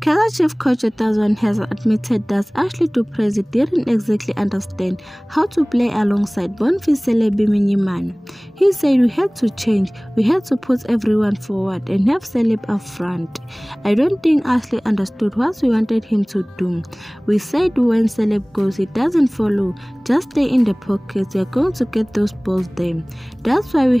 Kaizer Chief coach Arthur Zwane has admitted that Ashley Du Preez didn't exactly understand how to play alongside Bonfils Bimenyimana. He said we had to change, we had to put everyone forward and have Caleb up front. I don't think Ashley understood what we wanted him to do. We said when Caleb goes, he doesn't follow, just stay in the pocket, you're going to get those balls there. That's why we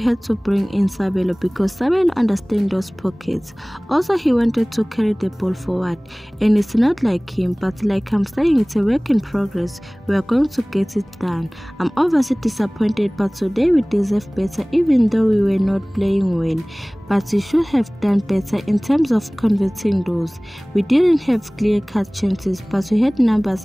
had to bring in Sabelo because Sabelo understands those pockets. Also, he wanted to carry the ball forward and it's not like him but like i'm saying it's a work in progress we are going to get it done i'm obviously disappointed but today we deserve better even though we were not playing well. But we should have done better in terms of converting those. We didn't have clear cut chances but we had numbers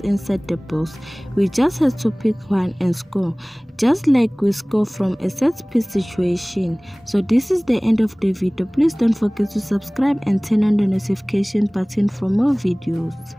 inside the box. We just had to pick one and score. Just like we score from a set piece situation. So this is the end of the video. Please don't forget to subscribe and turn on the notification button for more videos